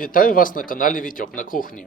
Вітаю вас на каналі Вітьок на кухні.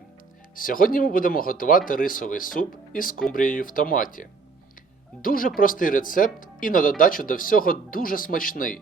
Сьогодні ми будемо готувати рисовий суп із скумбрією в томаті. Дуже простий рецепт і на додачу до всього дуже смачний,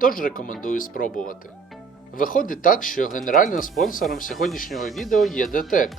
тож рекомендую спробувати. Виходить так, що генеральним спонсором сьогоднішнього відео є ДТЕК.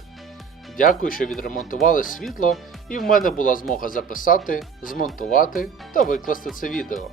Дякую, що відремонтували світло, і в мене була змога записати, змонтувати та викласти це відео.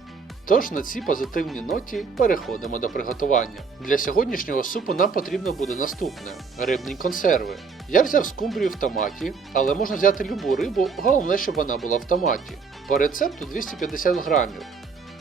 Тож на цій позитивній ноті переходимо до приготування. Для сьогоднішнього супу нам потрібно буде наступне: рибні консерви. Я взяв скумбрію в томаті, але можна взяти любу рибу, головне, щоб вона була в томаті. По рецепту 250 грамів,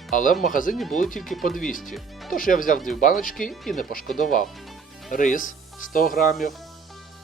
але в магазині було тільки по 200, тож я взяв дві баночки і не пошкодував. Рис 100 грамів,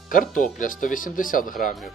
картопля 180 грамів,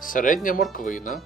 середня морквина,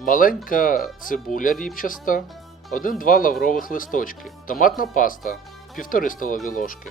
маленька цибуля ріпчаста, 1-2 лаврових листочки, томатна паста 1,5 столові ложки,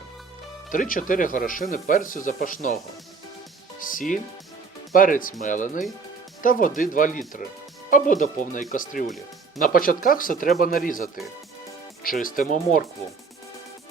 3-4 горошини перцю запашного, сіль, перець мелений та води 2 літри або до повної кастрюлі. На початках все треба нарізати. Чистимо моркву.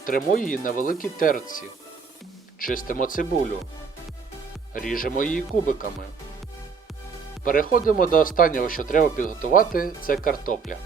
Тримо її на великій терці. Чистимо цибулю. Ріжемо її кубиками. Переходимо до останнього, що треба підготувати, це картопля.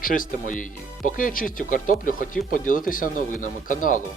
Чистимо її. Поки я чистю картоплю, хотів поділитися новинами каналу.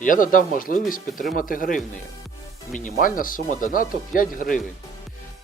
Я додав можливість підтримати гривнею. Мінімальна сума донату 5 гривень.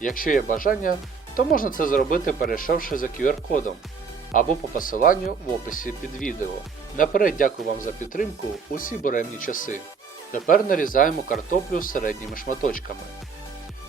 Якщо є бажання, то можна це зробити перейшовши за QR-кодом або по посиланню в описі під відео. Наперед дякую вам за підтримку у ці буремні часи. Тепер нарізаємо картоплю середніми шматочками.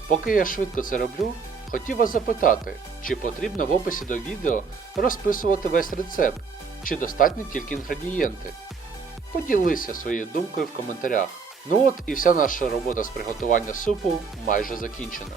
Поки я швидко це роблю, хотів вас запитати, чи потрібно в описі до відео розписувати весь рецепт, чи достатньо тільки інгредієнти. Поділися своєю думкою в коментарях. Ну от і вся наша робота з приготування супу майже закінчена.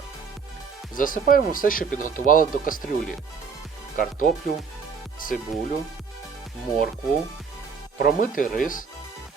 Засипаємо все, що підготували до кастрюлі: картоплю, цибулю, моркву, промитий рис,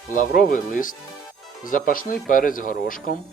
лавровий лист, запашний перець горошком,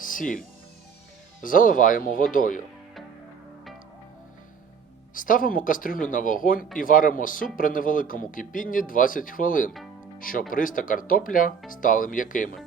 сіль. Заливаємо водою. Ставимо кастрюлю на вогонь і варимо суп при невеликому кипінні 20 хвилин, щоб рис та картопля стали м'якими.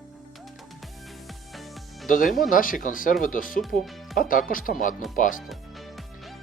Додаємо наші консерви до супу, а також томатну пасту.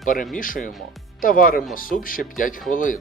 Перемішуємо та варимо суп ще 5 хвилин.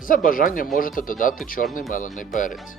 За бажанням можете додати чорний мелений перець.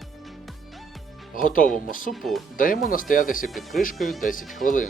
Готовому супу даємо настоятися під кришкою 10 хвилин.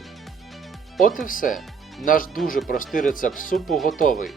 От і все. Наш дуже простий рецепт супу готовий.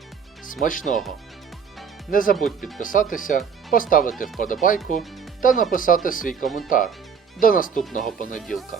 Смачного! Не забудь підписатися, поставити вподобайку та написати свій коментар. До наступного понеділка.